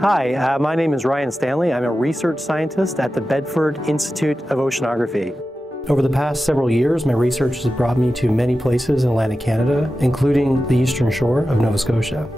Hi, uh, my name is Ryan Stanley. I'm a research scientist at the Bedford Institute of Oceanography. Over the past several years, my research has brought me to many places in Atlantic Canada, including the eastern shore of Nova Scotia.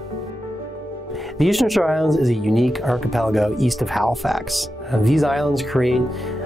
The Eastern Shore Islands is a unique archipelago east of Halifax. Uh, these islands create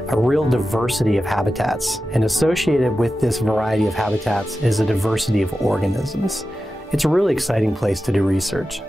a real diversity of habitats, and associated with this variety of habitats is a diversity of organisms. It's a really exciting place to do research.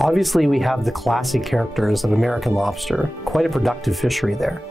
Obviously, we have the classic characters of American lobster, quite a productive fishery there.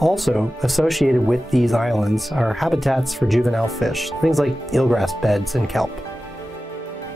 Also, associated with these islands are habitats for juvenile fish, things like eelgrass beds and kelp.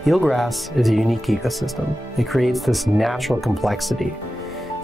Eelgrass is a unique ecosystem. It creates this natural complexity.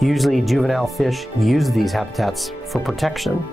Usually, juvenile fish use these habitats for protection.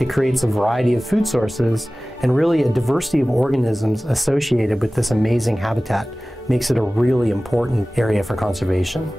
It creates a variety of food sources and really a diversity of organisms associated with this amazing habitat makes it a really important area for conservation.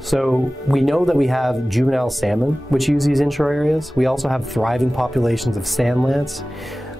So we know that we have juvenile salmon, which use these inshore areas. We also have thriving populations of sand lance.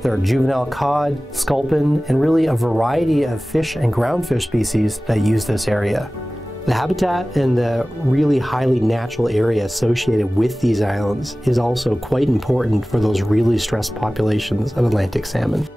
There are juvenile cod, sculpin, and really a variety of fish and groundfish species that use this area. The habitat and the really highly natural area associated with these islands is also quite important for those really stressed populations of Atlantic salmon.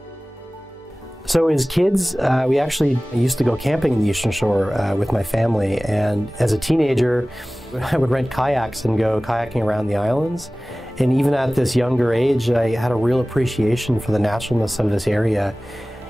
So as kids, uh, we actually used to go camping in the Eastern Shore uh, with my family, and as a teenager, I would rent kayaks and go kayaking around the islands. And even at this younger age, I had a real appreciation for the naturalness of this area.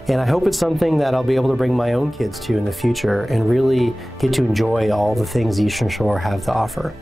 And I hope it's something that I'll be able to bring my own kids to in the future and really get to enjoy all the things Eastern Shore have to offer.